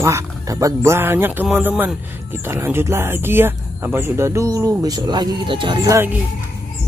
Wah, dapat banyak teman-teman. Kita lanjut lagi ya. Apa sudah dulu, besok lagi kita cari lagi.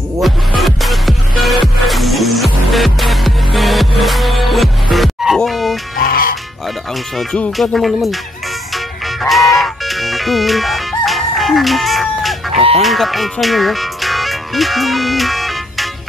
Wah. Wow, ada angsa juga teman-teman. Mantul. Kita tangkap angsanya ya.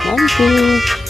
Mantul.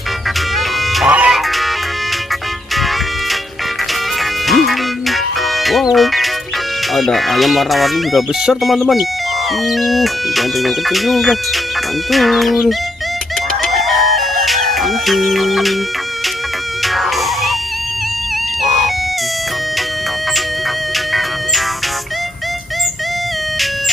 Wow, ada ayam warna-warni sudah besar teman-teman. Uh, ikan yang kecil juga. Mantul. Mantul.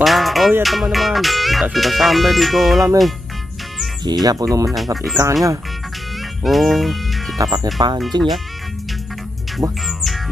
Wah, oh ya teman-teman, kita sudah sampai di kolam nih. Siap untuk menangkap ikannya. Oh, kita pakai pancing ya. Wah,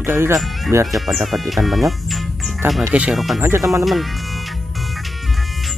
tidak tidak, biar cepat dapat ikan banyak. Kita pakai serokan aja teman-teman.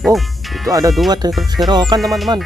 Oh, itu ada dua serokan teman-teman.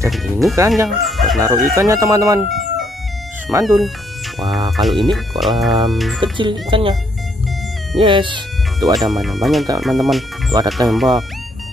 Jadi ini kan yang naruh ikannya teman-teman. Mandul. Wah, kalau ini kolam kecil ikannya. Yes, itu ada mana banyak teman-teman itu ada tembak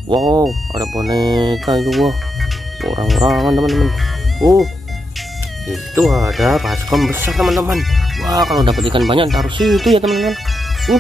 wow ada boneka itu wah orang-orangan teman-teman uh itu ada baskom besar teman-teman. Wah kalau dapat ikan banyak taruh situ ya teman-teman. Uh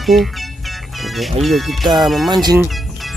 Oke, ayo kita memancing.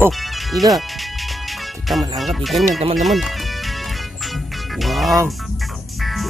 Oh tidak. Kita menangkap ikannya teman-teman. Wow.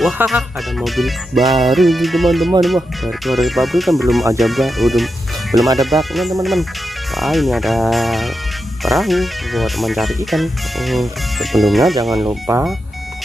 Wah ada mobil baru ini teman-teman. Wah keluar dari pabrik kan belum aja belum belum ada baknya teman-teman. Wah ini ada perahu buat mencari ikan. Hmm, sebelumnya jangan lupa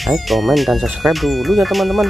like komen dan subscribe dulu ya teman-teman.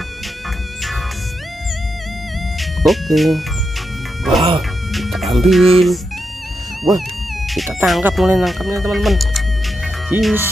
Oke. Wah kita ambil. Wah kita tangkap mulai nangkapnya teman-teman. Is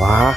wah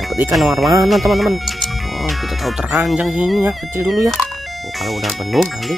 dapat ikan warna teman-teman. Wah kita tahu teranjang sini ya kecil dulu ya. Oh, kalau udah penuh nanti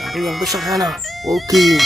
taruh yang besar sana. Oke.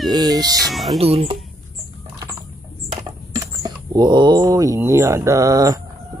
Yes mantul wow ini ada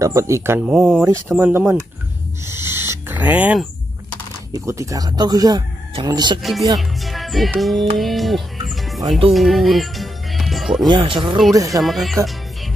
dapat ikan moris teman-teman. Keren. Ikuti kakak terus ya. Jangan di skip ya. Uh mantul pokoknya seru deh sama kakak.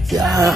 Ya.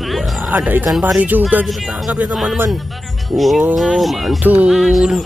Wah, ada ikan pari juga kita tangkap ya teman-teman. Wow mantul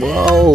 wow.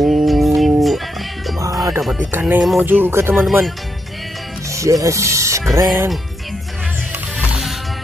Wah dapat ikan Nemo juga teman-teman yes keren.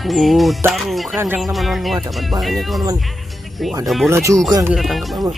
Uh taruh keranjang teman-teman wah dapat banyak teman-teman. Uh ada bola juga kita tangkap teman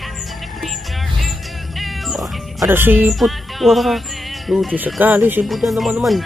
wah ada siput wah lucu sekali siputnya teman-teman.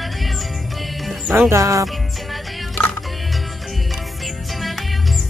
Tangkap.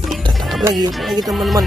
Kita tangkap lagi apa lagi teman-teman?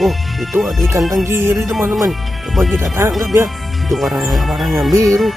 Oh itu ada ikan tenggiri teman-teman. Coba kita tangkap ya. Itu warnanya warnanya biru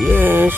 Yes.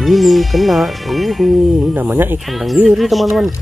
Ini kena. Uh, Ini namanya ikan tenggiri teman-teman.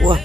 Wah.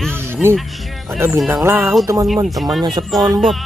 Ini ada bintang laut teman-teman. Temannya SpongeBob.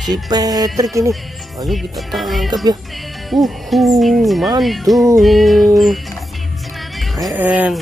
Si Patrick ini. Ayo kita tangkap ya. Uhu mantul. Keren.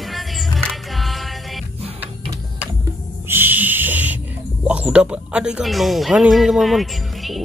Wah, aku dapat. Ada ikan lohan ini teman-teman.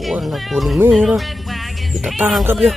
Warna kuning merah. Kita tangkap ya.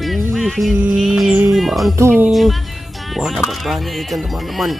Wih, mantul. Wah, dapat banyak ikan teman-teman.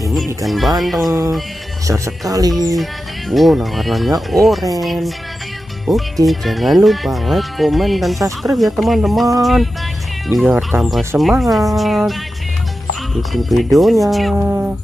Ini ikan bandeng besar sekali. Wow, nah warnanya oranye. Oke, jangan lupa like, komen, dan subscribe ya teman-teman. Biar tambah semangat bikin videonya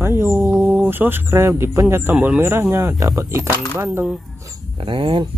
ayo subscribe dipencet tombol merahnya dapat ikan bandeng keren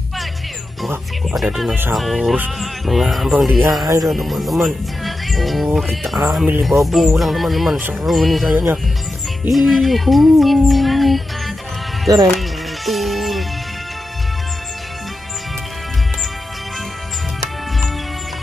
wah kok ada dinosaurus mengambang di air teman-teman. Oh kita ambil di bawah pulang teman-teman. Seru ini kayaknya. Ihu keren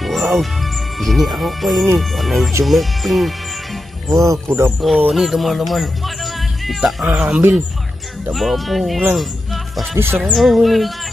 wow ini apa ini? Warna hijau mapping. Wah kuda poni teman-teman. Kita ambil Kita bawa pulang. Pasti seru ini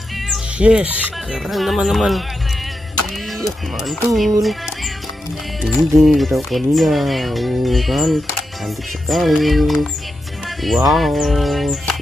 Yes keren teman-teman. Iya mantul ini kita kodinya uh, kan? Cantik sekali. Wow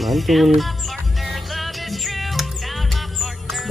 mantul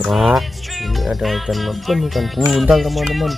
wah ini ada ikan apa ikan buntal teman-teman.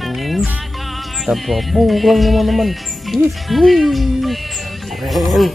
Uh, kita bawa pulang teman-teman. Keren.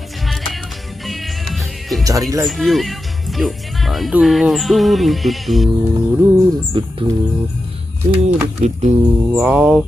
Kita cari lagi yuk yuk mantul dulu dulu dulu wow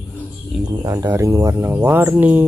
ini ada ring warna-warni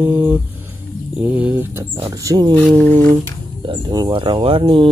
ih kita sini ada ring warna-warni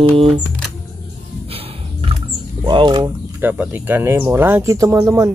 wow dapat ikan nemo lagi teman-teman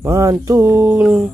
mantul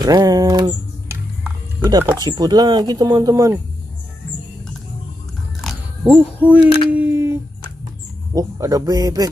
keren ini dapat siput lagi teman-teman uhui. Uh ada bebek.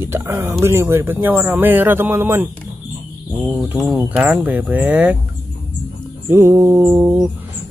Kita ambil nih bebeknya warna merah teman-teman. Uh tuh kan bebek. Yuk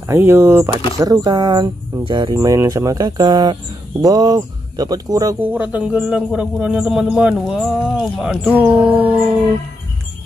ayo pasti seru kan? Mencari main sama kakak. Wow dapat kura-kura tenggelam kura-kuranya teman-teman. Wow mantul.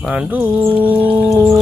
Mantul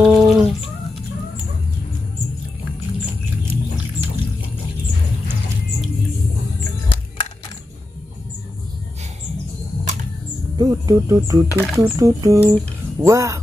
Wah,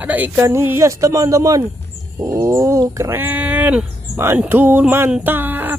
ada ikan hias teman-teman. Oh, keren. Mantul, mantap.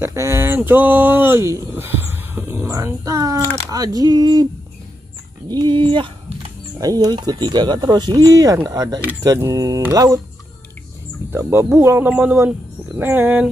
Keren, coy. Mantap, ajib. Iya. Ayo ikuti kakak terus. Iya, ada ikan laut. Kita bawa pulang teman-teman. Keren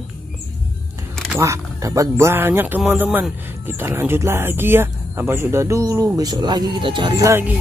wah dapat banyak teman-teman. Kita lanjut lagi ya. Apa sudah dulu? Besok lagi kita cari lagi.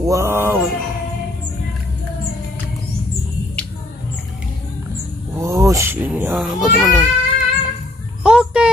Wow. Wow ini apa teman-teman? Oke.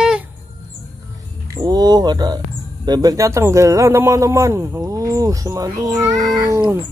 Oh ada bebeknya tenggelam teman-teman. Uh semadun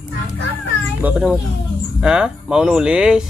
bapaknya mas ah mau nulis?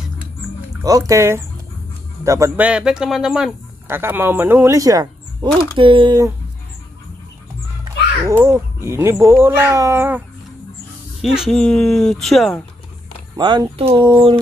Oke. Dapat bebek teman-teman kakak mau menulis ya oke Oh, ini bola. Sisi, cia. Mantul.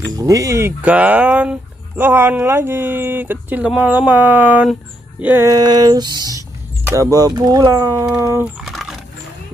Ini ikan lohan lagi, kecil teman-teman. Yes. Coba pulang.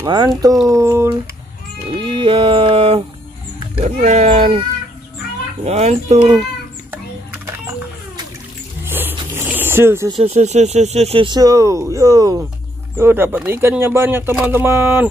Mantul. Iya. Keren. Mantul. So, so, so, so, so, so, so, so, so. Yo. Yo dapat ikannya banyak teman-teman.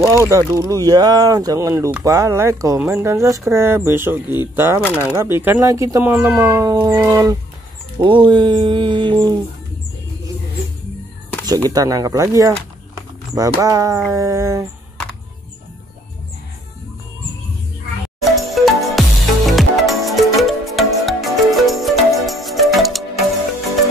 Wow udah dulu ya. Jangan lupa like, comment, dan subscribe. Besok kita menangkap ikan lagi teman-teman. Wih Besok kita nangkap lagi ya. Bye-bye